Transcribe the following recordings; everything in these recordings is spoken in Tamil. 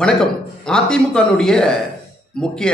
வணக்கம். அதிமுகனுடைய முக்கிய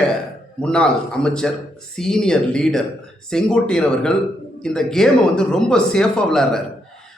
முன்னாள் அமைச்சர் சீனியர் லீடர் செங்கோட்டையன் அவர்கள் இந்த கேமை வந்து ரொம்ப சேஃபாக விளையாடுறாரு.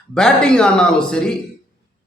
பேட்டிங் ஆனாலும் சரி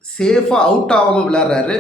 சேஃபாக அவுட் ஆகாமல் விளையாடுறாரு.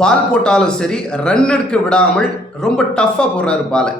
பால் போட்டாலும் சரி ரன் எடுக்க விடாமல் ரொம்ப டஃப்பாக போடுறாரு பாலை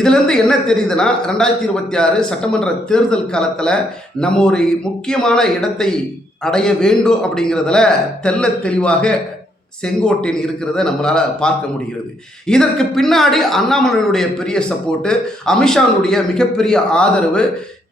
இதுலேருந்து என்ன தெரியுதுன்னா ரெண்டாயிரத்தி இருபத்தி ஆறு சட்டமன்ற தேர்தல் காலத்தில் நம்ம ஒரு முக்கியமான இடத்தை அடைய வேண்டும் அப்படிங்கிறதுல தெள்ள தெளிவாக செங்கோட்டையன் இருக்கிறத நம்மளால் பார்க்க முடிகிறது. இதற்கு பின்னாடி அண்ணாமலையினுடைய பெரிய சப்போர்ட்டு அமித்ஷாவினுடைய மிகப்பெரிய ஆதரவு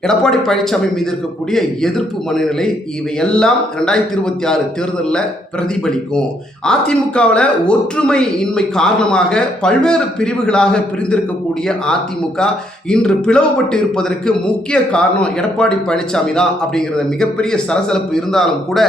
எடப்பாடி பழனிசாமி மீது இருக்கக்கூடிய எதிர்ப்பு மனநிலை இவை எல்லாம் ரெண்டாயிரத்தி இருபத்தி ஆறு தேர்தலில் பிரதிபலிக்கும். அதிமுகவில் ஒற்றுமை இன்மை காரணமாக பல்வேறு பிரிவுகளாக பிரிந்திருக்கக்கூடிய அதிமுக இன்று பிளவுபட்டு இருப்பதற்கு முக்கிய காரணம் எடப்பாடி பழனிசாமி தான் அப்படிங்கிறத மிகப்பெரிய சலசலப்பு இருந்தாலும் கூட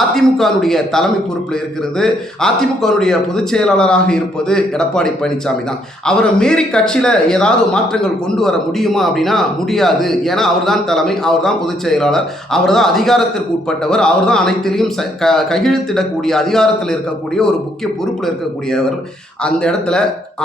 அதிமுகனுடைய தலைமை பொறுப்பில் இருக்கிறது. அதிமுகனுடைய பொதுச் செயலாளராக இருப்பது எடப்பாடி பழனிசாமி தான். அவரை மீறி கட்சியில் ஏதாவது மாற்றங்கள் கொண்டு வர முடியுமா அப்படின்னா முடியாது. ஏன்னா அவர் அவர்தான் தலைமை அவர்தான் பொதுச் செயலாளர் அவர்தான் அதிகாரத்திற்கு உட்பட்டவர் அவர்தான் அனைத்திலையும் ச- க கையெழுத்திடக்கூடிய அதிகாரத்தில் இருக்கக்கூடிய ஒரு முக்கிய பொறுப்பில் இருக்கக்கூடியவர். அந்த இடத்துல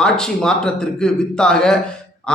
ஆட்சி மாற்றத்திற்கு வித்தாக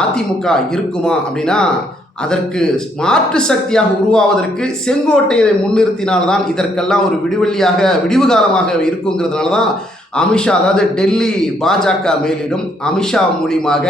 அதிமுக இருக்குமா அப்படின்னா அதற்கு மாற்று சக்தியாக உருவாவதற்கு செங்கோட்டையை முன்னிறுத்தினால்தான் இதற்கெல்லாம் ஒரு விடுவெளியாக விடிவு காலமாக இருக்குங்கிறதுனால தான் அமித்ஷா அதாவது டெல்லி பாஜக மேலிடும் அமித்ஷா மூலியமாக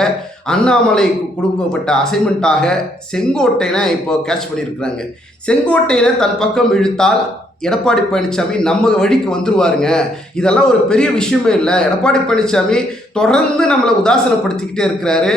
அண்ணாமலை கொடுக்கப்பட்ட அசைன்மெண்ட்டாக செங்கோட்டையனை இப்போ கேட்ச் பண்ணியிருக்கிறாங்க. செங்கோட்டையனை தன் பக்கம் இழுத்தால் எடப்பாடி பழனிசாமி நம்ம வழிக்கு வந்துருவாருங்க. இதெல்லாம் ஒரு பெரிய விஷயமே இல்லை. எடப்பாடி பழனிசாமி தொடர்ந்து நம்மளை உதாசனப்படுத்திக்கிட்டே இருக்கிறாரு.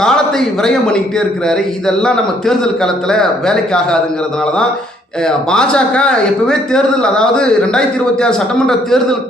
காலத்தை விரயம் பண்ணிக்கிட்டே இருக்கிறாரு. இதெல்லாம் நம்ம தேர்தல் காலத்தில் வேலைக்கு ஆகாதுங்கிறதுனால தான் பாஜக எப்பவே தேர்தல் அதாவது ரெண்டாயிரத்தி இருபத்தி ஆறு சட்டமன்ற தேர்தல்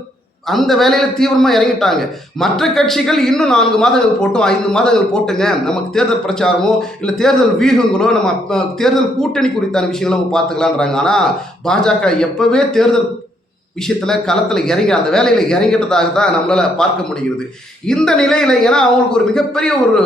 அந்த வேலையில் தீவிரமாக இறங்கிட்டாங்க. மற்ற கட்சிகள் இன்னும் நான்கு மாதங்கள் போட்டோம் ஐந்து மாதங்கள் போட்டுங்க. நமக்கு தேர்தல் பிரச்சாரமோ இல்லை தேர்தல் வியூகங்களோ நம்ம தேர்தல் கூட்டணி குறித்தான விஷயங்களும் நம்ம பார்த்துக்கலான்றாங்க ஆனால் பாஜக எப்போவே தேர்தல் விஷயத்தில் களத்தில் இறங்கி அந்த வேலையில் இறங்கிட்டதாக தான் நம்மளால் பார்க்க முடிகிறது. இந்த நிலையில் ஏன்னா அவங்களுக்கு ஒரு மிகப்பெரிய ஒரு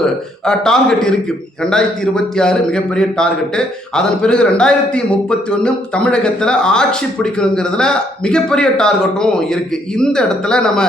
டார்கெட் இருக்குது ரெண்டாயிரத்தி இருபத்தி ஆறு மிகப்பெரிய டார்கெட்டு அதன் பிறகு ரெண்டாயிரத்தி முப்பத்தி ஒன்று தமிழகத்தில் ஆட்சி பிடிக்கணுங்கிறதுல மிகப்பெரிய டார்கெட்டும் இருக்குது இந்த இடத்துல நம்ம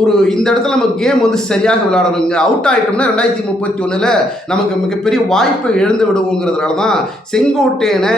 ஒரு இந்த இடத்துல நம்ம கேம் வந்து சரியாக விளையாடணும். இங்கே அவுட் ஆகிட்டோம்னா ரெண்டாயிரத்தி முப்பத்தி ஒன்றில் நமக்கு மிகப்பெரிய வாய்ப்பை இழந்து விடுவோங்கிறதுனால தான் செங்கோட்டையனை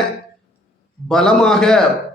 பலமாக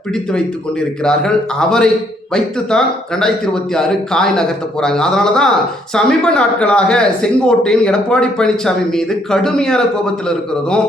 பிடித்து வைத்து கொண்டிருக்கிறார்கள். அவரை வைத்துத்தான் ரெண்டாயிரத்தி இருபத்தி ஆறு காய் நகர்த்த போறாங்க. அதனால தான் சமீப நாட்களாக செங்கோட்டையின் எடப்பாடி பழனிசாமி மீது கடுமையான கோபத்தில் இருக்கிறதும்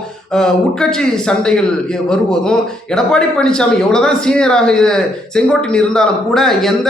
உட்கட்சி சண்டைகள் வருவதும் எடப்பாடி பழனிசாமி எவ்வளோதான் சீனியராக இ- இருந்தாலும் கூட எந்த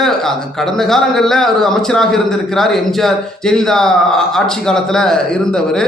கடந்த காலங்களில் ஒரு அமைச்சராக இருந்திருக்கிறார் எம்ஜிஆர் ஜெயலலிதா ஆட்சி காலத்தில் இருந்தவர்.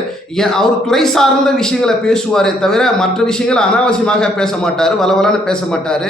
அவர் துறை சார்ந்த விஷயங்களை பேசுவாரே தவிர மற்ற விஷயங்களை அனாவசியமாக பேச மாட்டார் வளவலன்னு பேச மாட்டார்.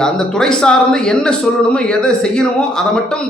அந்த துறை சார்ந்து என்ன சொல்லணும் எதை செய்யணுமோ அதை மட்டும்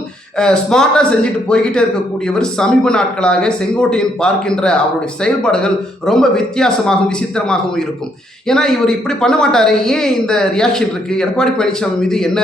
ஸ்மார்ட்டாக செஞ்சுட்டு போய்கிட்டே இருக்கக்கூடியவர் சமீப நாட்களாக செங்கோட்டையன் பார்க்கின்ற அவருடைய செயல்பாடுகள் ரொம்ப வித்தியாசமாகவும் விசித்திரமாகவும் இருக்கும். ஏன்னா இவர் இப்படி பண்ண மாட்டார். ஏன் இந்த ரியாக்ஷன் இருக்குது எடப்பாடி பழனிசாமி மீது என்ன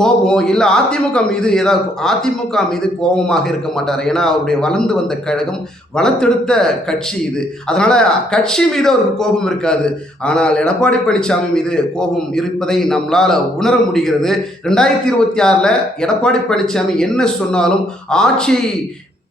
கோபம்? இல்லை அதிமுக மீது ஏதாவது அதிமுக மீது கோபமாக இருக்க மாட்டார்? ஏன்னா அவருடைய வளர்ந்து வந்த கழகம் வளர்த்தெடுத்த கட்சி இது. அதனால் கட்சி மீது அவருக்கு கோபம் இருக்காது. ஆனால் எடப்பாடி பழனிசாமி மீது கோபம் இருப்பதை நம்மளால் உணர முடிகிறது. ரெண்டாயிரத்தி இருபத்தி ஆறில் எடப்பாடி பழனிசாமி என்ன சொன்னாலும் ஆட்சியை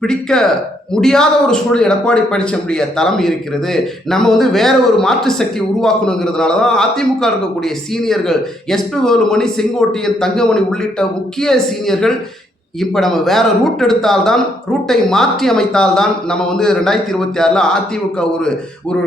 பிடிக்க முடியாத ஒரு சூழல் எடப்பாடி பழனிசாமியுடைய தலைமை இருக்கிறது. நம்ம வந்து வேற ஒரு மாற்று சக்தி உருவாக்கணுங்கிறதுனால தான் அதிமுக இருக்கக்கூடிய சீனியர்கள் எஸ்பி வேலுமணி செங்கோட்டையன் தங்கமணி உள்ளிட்ட முக்கிய சீனியர்கள் இப்போ நம்ம வேற ரூட் எடுத்தால்தான் ரூட்டை மாற்றி அமைத்தால்தான் நம்ம வந்து ரெண்டாயிரத்தி இருபத்தி ஆறில் அதிமுக ஒரு ஒரு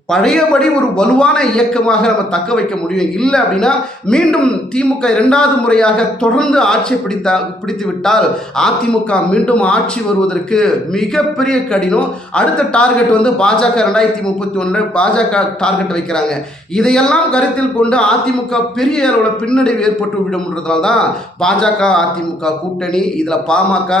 பழையபடி ஒரு வலுவான இயக்கமாக நம்ம தக்க வைக்க முடியும். இல்லை அப்படின்னா மீண்டும் திமுக இரண்டாவது முறையாக தொடர்ந்து ஆட்சி பிடித்த பிடித்து விட்டால் அதிமுக மீண்டும் ஆட்சி வருவதற்கு மிகப்பெரிய கடினம். அடுத்த டார்கெட் வந்து பாஜக ரெண்டாயிரத்தி முப்பத்தி ஒன்று பாஜக டார்கெட் வைக்கிறாங்க. இதையெல்லாம் கருத்தில் கொண்டு அதிமுக பெரிய அளவில் பின்னடைவு ஏற்பட்டு விடும்ன்றதுனால தான் பாஜக அதிமுக கூட்டணி இதில் பாமக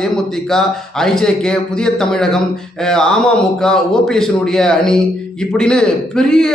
தேமுதிக ஐஜேகே புதிய தமிழகம் அமமுக ஓபிஎஸ்னுடைய அணி இப்படின்னு பெரிய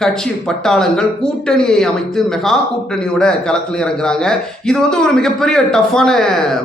கட்சி பட்டாளங்கள் கூட்டணியை அமைத்து மெகா கூட்டணியோட களத்தில் இறங்குறாங்க. இது வந்து ஒரு மிகப்பெரிய டஃப்பான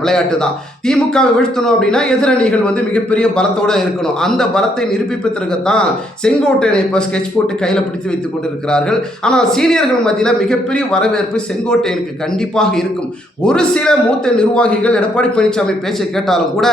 விளையாட்டு தான் திமுகவை வீழ்த்தணும் அப்படின்னா எதிரணிகள் வந்து மிகப்பெரிய பலத்தோட இருக்கணும். அந்த பலத்தை நிரூபிப்பதற்குத்தான் செங்கோட்டையனை இப்போ ஸ்கெட்ச் போட்டு கையில் பிடித்து வைத்துக் கொண்டிருக்கிறார்கள். ஆனால் சீனியர்கள் மத்தியில் மிகப்பெரிய வரவேற்பு செங்கோட்டையனுக்கு கண்டிப்பாக இருக்கும். ஒரு சில மூத்த நிர்வாகிகள் எடப்பாடி பழனிசாமி பேச்சை கேட்டாலும் கூட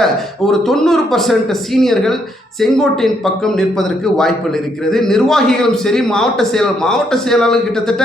ஒரு தொண்ணூறு பர்சன்ட் சீனியர்கள் செங்கோட்டையின் பக்கம் நிற்பதற்கு வாய்ப்புகள் இருக்கிறது. நிர்வாகிகளும் சரி மாவட்ட செயலாளர் மாவட்ட செயலாளர் கிட்டத்தட்ட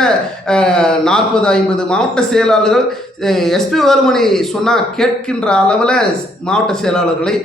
நாற்பது ஐம்பது மாவட்ட செயலாளர்கள் எஸ்பி வேலுமணி சொன்னால் கேட்கின்ற அளவில் மாவட்ட செயலாளர்களை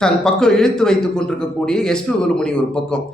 தன் பக்கம் இழுத்து வைத்து கொண்டிருக்கக்கூடிய எஸ்பி வேலுமணி ஒரு பக்கம்.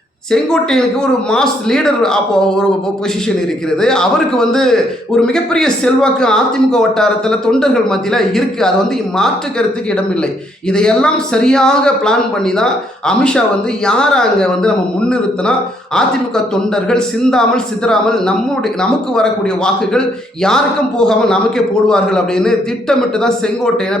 செங்கோட்டையனுக்கு ஒரு மாஸ் லீடர் அப்போ ஒரு பொசிஷன் இருக்கிறது. அவருக்கு வந்து ஒரு மிகப்பெரிய செல்வாக்கு அதிமுக வட்டாரத்தில் தொண்டர்கள் மத்தியில் இருக்குது அது வந்து மாற்று கருத்துக்கு இடமில்லை இதையெல்லாம் சரியாக பிளான் பண்ணி தான் அமித்ஷா வந்து யாரை அங்கே வந்து நம்ம முன்னிறுத்தினா அதிமுக தொண்டர்கள் சிந்தாமல் சிதறாமல் நம்முடைய நமக்கு வரக்கூடிய வாக்குகள் யாருக்கும் போகாமல் நமக்கே போடுவார்கள் அப்படின்னு திட்டமிட்டு தான் செங்கோட்டையனை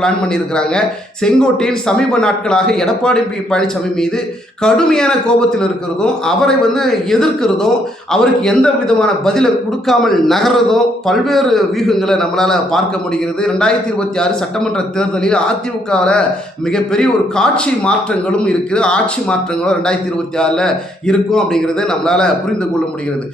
பிளான் பண்ணியிருக்கிறாங்க. செங்கோட்டையன் சமீப நாட்களாக எடப்பாடி பி பழனிசாமி மீது கடுமையான கோபத்தில் இருக்கிறதும் அவரை வந்து எதிர்க்கிறதும் அவருக்கு எந்த விதமான பதிலை கொடுக்காமல் நகர்றதும் பல்வேறு வியூகங்களை நம்மளால் பார்க்க முடிகிறது. ரெண்டாயிரத்தி இருபத்தி ஆறு சட்டமன்ற தேர்தலில் அதிமுகவில் மிகப்பெரிய ஒரு காட்சி மாற்றங்களும் இருக்குது. ஆட்சி மாற்றங்களும் ரெண்டாயிரத்தி இருபத்தி ஆறில் இருக்கும் அப்படிங்கிறத நம்மளால் புரிந்து கொள்ள முடிகிறது.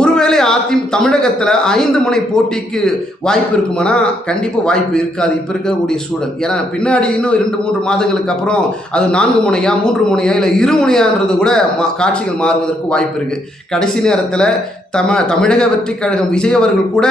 ஒருவேளை அதி தமிழகத்தில் ஐந்து முனை போட்டிக்கு வாய்ப்பு இருக்குமானா கண்டிப்பாக வாய்ப்பு இருக்காது. இப்போ இருக்கக்கூடிய சூழல். ஏன்னா பின்னாடி இன்னும் இரண்டு மூன்று மாதங்களுக்கு அப்புறம் அது நான்கு முனையா மூன்று முனையா இல்லை இரு முனையான்றது கூட மா ஆட்சிகள் மாறுவதற்கு வாய்ப்பு இருக்குது கடைசி நேரத்தில் தம தமிழக வெற்றி கழகம் விஜய் அவர்கள் கூட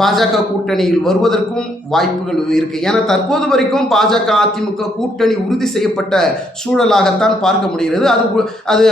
பாஜக கூட்டணியில் வருவதற்கும் வாய்ப்புகள் இருக்குது ஏன்னா தற்போது வரைக்கும் பாஜக அதிமுக கூட்டணி உறுதி செய்யப்பட்ட சூழலாகத்தான் பார்க்க முடிகிறது. அது அது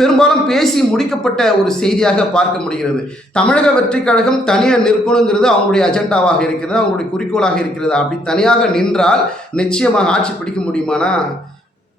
பெரும்பாலும் பேசி முடிக்கப்பட்ட ஒரு செய்தியாக பார்க்க முடிகிறது. தமிழக வெற்றி கழகம் தனியாக நிற்கணுங்கிறது அவங்களுடைய அஜெண்டாவாக இருக்கிறது அவங்களுடைய குறிக்கோளாக இருக்கிறது. அப்படி தனியாக நின்றால் நிச்சயமாக ஆட்சி பிடிக்க முடியுமானா?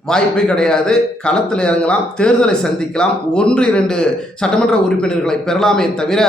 வாய்ப்பே கிடையாது. களத்தில் இறங்கலாம் தேர்தலை சந்திக்கலாம். ஒன்று இரண்டு சட்டமன்ற உறுப்பினர்களை பெறலாமே தவிர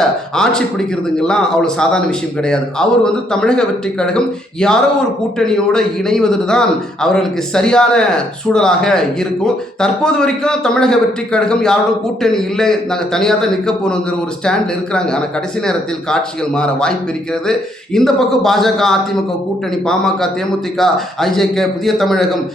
ஆட்சி பிடிக்கிறதுங்கெல்லாம் அவ்வளோ சாதாரண விஷயம் கிடையாது. அவர் வந்து தமிழக வெற்றி கழகம் யாரோ ஒரு கூட்டணியோடு இணைவது தான் அவர்களுக்கு சரியான சூழலாக இருக்கும். தற்போது வரைக்கும் தமிழக வெற்றி கழகம் யாரோட கூட்டணி இல்லை. நாங்கள் தனியாக தான் நிற்க போகணுங்கிற ஒரு ஸ்டாண்டில் இருக்கிறாங்க. ஆனால் கடைசி நேரத்தில் காட்சிகள் மாற வாய்ப்பு இருக்கிறது. இந்த பக்கம் பாஜக அதிமுக கூட்டணி பாமக தேமுதிக ஐஜேகே புதிய தமிழகம்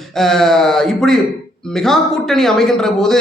இப்படி இப்படி மிகா கூட்டணி அமைகின்ற போது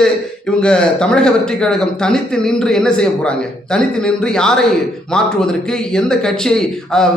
இவங்க தமிழக வெற்றி கழகம் தனித்து நின்று என்ன செய்ய போகிறாங்க தனித்து நின்று யாரை மாற்றுவதற்கு எந்த கட்சியை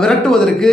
விரட்டுவதற்கு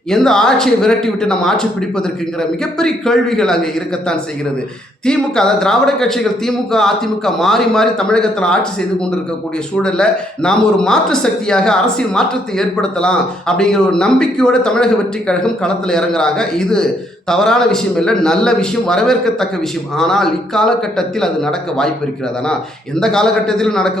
எந்த ஆட்சியை விரட்டி விட்டு நம்ம ஆட்சி பிடிப்பதற்குங்கிற மிகப்பெரிய கேள்விகள் அங்கே இருக்கத்தான் செய்கிறது. திமுக அதாவது திராவிட கட்சிகள் திமுக அதிமுக மாறி மாறி தமிழகத்தில் ஆட்சி செய்து கொண்டிருக்கக்கூடிய சூழலில் நாம் ஒரு மாற்று சக்தியாக அரசியல் மாற்றத்தை ஏற்படுத்தலாம் அப்படிங்கிற ஒரு நம்பிக்கையோடு தமிழக வெற்றி கழகம் களத்தில் இறங்குறாங்க. இது தவறான விஷயம் இல்லை நல்ல விஷயம் வரவேற்கத்தக்க விஷயம். ஆனால் இக்காலகட்டத்தில் அது நடக்க வாய்ப்பு இருக்கிறது. ஆனால் எந்த காலகட்டத்திலும் நடக்க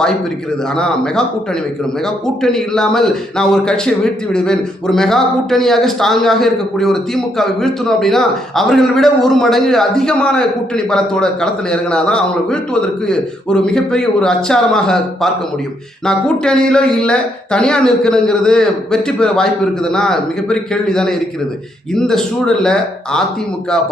வாய்ப்பு இருக்கிறது. ஆனால் மெகா கூட்டணி வைக்கணும் மெகா கூட்டணி இல்லாமல் நான் ஒரு கட்சியை வீழ்த்தி விடுவேன். ஒரு மெகா கூட்டணியாக ஸ்ட்ராங்காக இருக்கக்கூடிய ஒரு திமுகவை வீழ்த்தணும் அப்படின்னா அவர்களை விட ஒரு மடங்கு அதிகமான கூட்டணி பலத்தோட களத்தில் இறங்கினாதான் அவங்களை வீழ்த்துவதற்கு ஒரு மிகப்பெரிய ஒரு அச்சாரமாக பார்க்க முடியும். நான் கூட்டணியில இல்லை தனியாக நிற்கணுங்கிறது வெற்றி பெற வாய்ப்பு இருக்குதுன்னா மிகப்பெரிய கேள்வி தானே இருக்கிறது. இந்த சூழலில் அதிமுக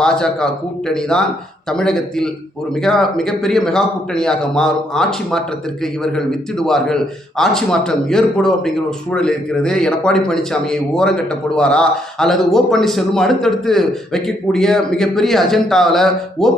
பாஜக கூட்டணி தான் தமிழகத்தில் ஒரு மிக மிகப்பெரிய மெகா கூட்டணியாக மாறும். ஆட்சி மாற்றத்திற்கு இவர்கள் வித்திடுவார்கள். ஆட்சி மாற்றம் ஏற்படும் அப்படிங்கிற ஒரு சூழல் இருக்கிறது. எடப்பாடி பழனிசாமியை ஓரங்கட்டப்படுவாரா? அல்லது ஓ பன்னீர்செல்வம் அடுத்தடுத்து வைக்கக்கூடிய மிகப்பெரிய அஜெண்டாவில் ஓ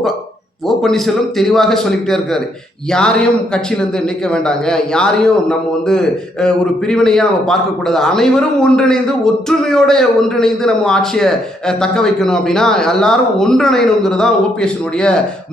ஓ பன்னீர்செல்வம் தெளிவாக சொல்லிக்கிட்டே இருக்காரு. யாரையும் கட்சியிலேருந்து நீக்க வேண்டாங்க. யாரையும் நம்ம வந்து ஒரு பிரிவினையாக நம்ம பார்க்கக்கூடாது. அனைவரும் ஒன்றிணைந்து ஒற்றுமையோட ஒன்றிணைந்து நம்ம ஆட்சியை தக்க வைக்கணும் அப்படின்னா எல்லாரும் ஒன்றிணையணுங்கிறது தான் ஓபிஎஸ்னுடைய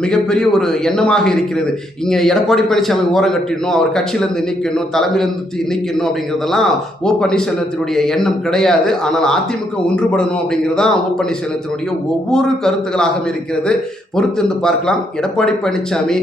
மிகப்பெரிய ஒரு எண்ணமாக இருக்கிறது. இங்கே எடப்பாடி பழனிசாமி ஓரம் கட்டிடணும் அவர் கட்சியிலேருந்து நீக்கணும் தலைமையிலேருந்து நீக்கணும் அப்படிங்கிறதெல்லாம் ஓ பன்னீர்செல்வத்தினுடைய எண்ணம் கிடையாது. ஆனால் அதிமுக ஒன்றுபடணும் அப்படிங்கிறது தான் ஓ பன்னீர்செல்வத்தினுடைய ஒவ்வொரு கருத்துக்களாகவும் இருக்கிறது. பொறுத்திருந்து பார்க்கலாம். எடப்பாடி பழனிசாமி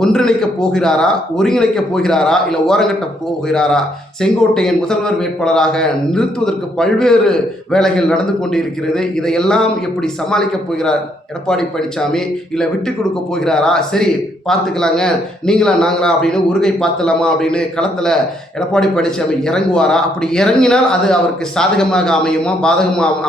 ஒன்றிணைக்க போகிறாரா? ஒருங்கிணைக்க போகிறாரா? இல்லை ஓரங்கட்ட போகிறாரா? செங்கோட்டையன் முதல்வர் வேட்பாளராக நிறுத்துவதற்கு பல்வேறு வேலைகள் நடந்து கொண்டு இருக்கிறது இதையெல்லாம் எப்படி சமாளிக்க போகிறார் எடப்பாடி பழனிசாமி இல்லை விட்டு கொடுக்க போகிறாரா? சரி பார்த்துக்கலாங்க. நீங்களா நாங்களா அப்படின்னு உருகை பார்த்துலாமா அப்படின்னு களத்தில் எடப்பாடி பழனிசாமி இறங்குவாரா? அப்படி இறங்கினால் அது அவருக்கு சாதகமாக அமையுமா பாதகமாக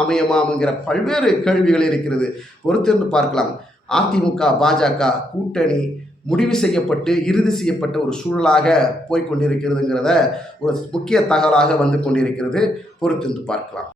அமையுமாங்கிற பல்வேறு கேள்விகள் இருக்கிறது. பொறுத்திருந்து பார்க்கலாம். அதிமுக பாஜக கூட்டணி முடிவு செய்யப்பட்டு இறுதி செய்யப்பட்ட ஒரு சூழலாக போய்கொண்டிருக்கிறதுங்கிறத ஒரு முக்கிய தகவலாக வந்து கொண்டிருக்கிறது. பொறுத்திருந்து பார்க்கலாம்.